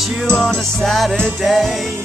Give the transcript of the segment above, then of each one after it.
met you on a Saturday.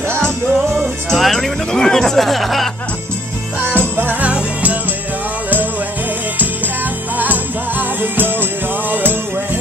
I know it's uh, I don't even know the words. fine, fine, and blow it all away. Yeah, fine, fine, and blow it all away.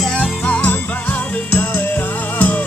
Yeah, fine, fine, and blow it all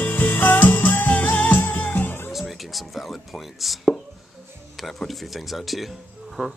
away. I making some valid points. Can I point a few things out to you? Huh?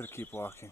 Better keep walking.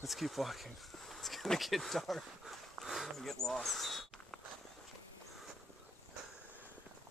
Let's keep walking. It's gonna get dark. We're gonna get lost.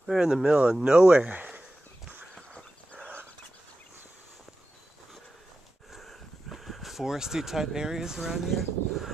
We're in the middle of nowhere. Foresty type areas around here,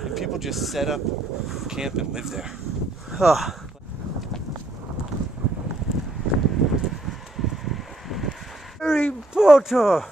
and people just set up camp and live there. Oh. Harry Potter!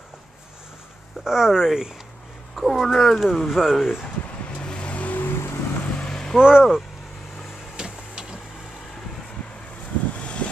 Harry! Come on out of the Come on out!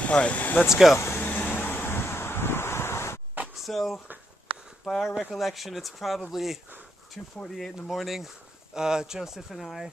All right, let's go. So, by our recollection, it's probably 2:48 in the morning. Uh, Joseph and I,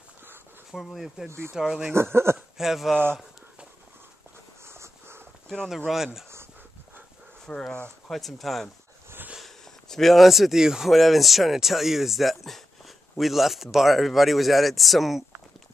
formerly of Deadbeat Darling, have uh, been on the run for uh, quite some time. To be honest with you, what Evan's trying to tell you is that we left the bar. Everybody was at it, some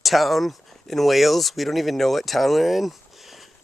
town in Wales. We don't even know what town we're in.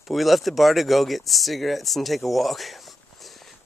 But we left the bar to go get cigarettes and take a walk.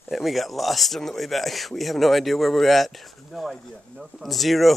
And we got lost on the way back. We have no idea where we're at. No idea. No fun. Zero.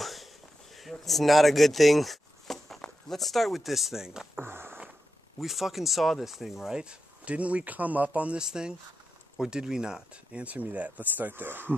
It's not a good thing. Let's start with this thing. We fucking saw this thing, right? Didn't we come up on this thing? Or did we not? Answer me that. Let's start there. Hmm.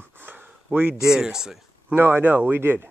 We did. Seriously. No, I know. We did.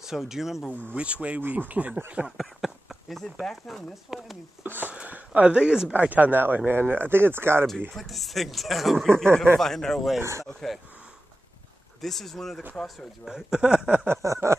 So, do you remember which way we had come? Is it back down this way? I mean, I think it's back down that way, man. I think it's got to be. put this thing down. We need to find our ways. Okay. This is one of the crossroads, right?